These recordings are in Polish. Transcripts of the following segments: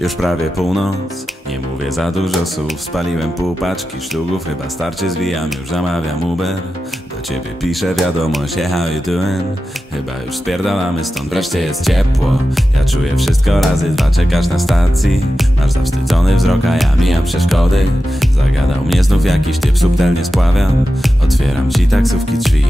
Już prawie północ, nie mówię za dużo słów. Spaliłem pół paczki szlugów, chyba starcie zwijam Już zamawiam Uber, do ciebie piszę wiadomość Hey, how you doing? Chyba już spierdalamy stąd, wreszcie jest ciepło. Ja czuję wszystko razy dwa, czekasz na stacji? Masz zawstydzony wzrok, a ja mijam przeszkody. Zagadał mnie znów jakiś typ, subtelnie spławiam. Otwieram ci taksówki drzwi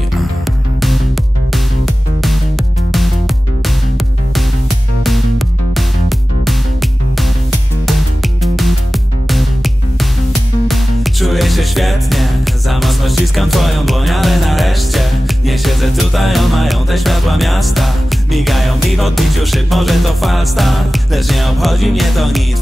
ściskam twoją dłoń, ale nareszcie Nie siedzę tutaj, o mają te światła miasta. Migają mi w odbiciu szyb, może to falstart Lecz nie obchodzi mnie to nic,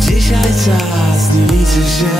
Dzisiaj czas nie liczy się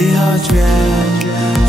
I choć wiem,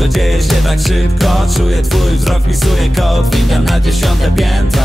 wszystko dzieje się tak szybko. Czuję twój wzrok, wpisuję kod, wingam na dziesiąte piętro.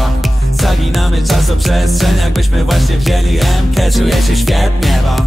Zaginamy czasoprzestrzeń, jakbyśmy właśnie wzięli MK Czuję się świetnie, bo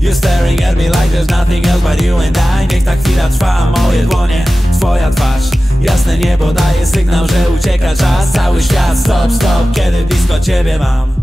You're staring at me like there's nothing else but you and I. Niech ta chwila trwa, moje dłonie, twoja twarz. Jasne niebo daje sygnał, że ucieka czas. Cały świat, stop, stop, kiedy blisko ciebie mam.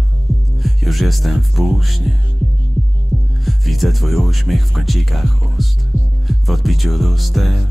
Już jestem w półśnie Widzę twój uśmiech w kącikach ust W odbiciu luster.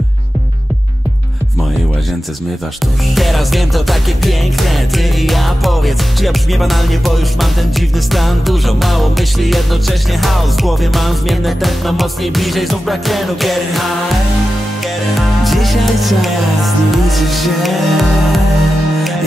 W mojej łazience zmywasz tusz. Teraz wiem to takie piękne, ty i ja powiedz Czy ja brzmię banalnie, bo już mam ten dziwny stan. Dużo, mało myśli, jednocześnie chaos W głowie mam. Zmienne tętno, mocniej bliżej Znów brak tlenu, getting high, getting high. Dzisiaj czas nie liczy się.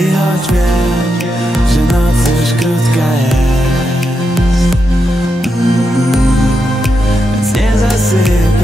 I choć wiem,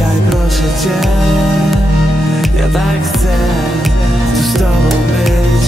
zasypiaj proszę cię Ja tak chcę tu z tobą być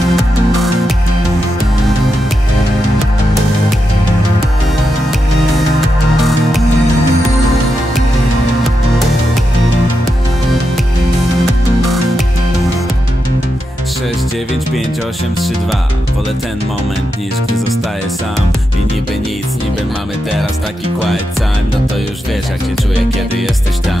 6, 9, 5, 8, 3, 2 Wolę ten moment niż gdy zostaję sam. I niby nic, niby mamy teraz taki quiet time. No to już wiesz jak się czuję, kiedy jesteś tam.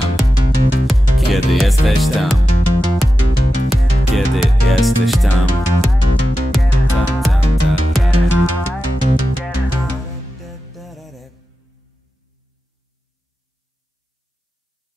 Kiedy jesteś tam. Kiedy jesteś tam.